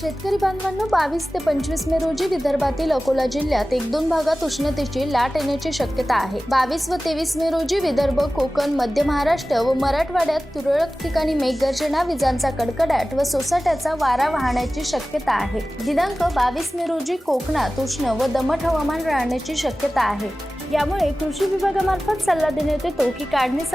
शेतकरी बांधवांनो बावीस ते पंचवीस मे रोजी विदर्भातील अकोला जिल्ह्यात एक दोन भागात उष्णतेची लाट येण्याची शक्यता आहे. बावीस व तेवीस मे रोजी विदर्भ कोकण मध्य महाराष्ट्र व मराठवाड्यात तुरळक ठिकाणी मेघगर्जना विजांचा कडकडाट व सोसाट्याचा वारा वाहण्याची शक्यता आहे. दिनांक बावीस मे रोजी कोकणात उष्ण व दमट हवामान राहण्याची शक्यता आहे. यामुळे कृषी विभागामार्फत सल्ला देण्यात येतो की काढणीस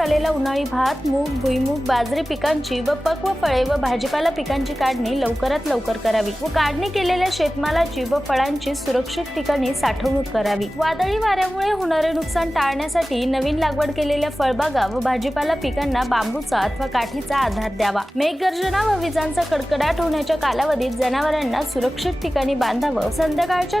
आलेला उन्हाळी भात मूग भुईमूग बाजरी पिकांची व पक्व फळे व भाजीपाला पिकांची काढणी लवकरात लवकर करावी. व काढणी केलेल्या शेतमालाची व फळांची सुरक्षित ठिकाणी साठवणूक करावी. वादळी वाऱ्यामुळे होणारे नुकसान टाळण्यासाठी नवीन लागवड केलेल्या फळबागा व भाजीपाला पिकांना बांबूचा अथवा काठीचा आधार द्यावा. मेघगर्जना व विजांचा कडकडाट होण्याच्या कालावधीत जनावरांना सुरक्षित ठिकाणी बांधावं. संध्याकाळच्या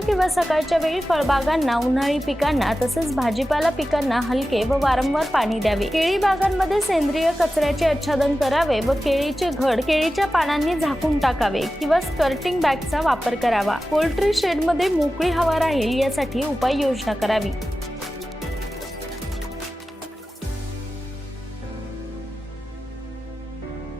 किंवा सकाळच्या वेळी फळबागांना उन्हाळी पिकांना तसेच भाजीपाला पिकांना हलके व वारंवार पाणी द्यावे. केळी बागांमध्ये सेंद्रिय कचऱ्याचे आच्छादन करावे व केळीचे घड केळीच्या पानांनी झाकून टाकावे किंवा स्कर्टिंग बॅगचा वापर करावा. पोल्ट्री शेडमध्ये मोकळी हवा राहील यासाठी उपाययोजना करावी.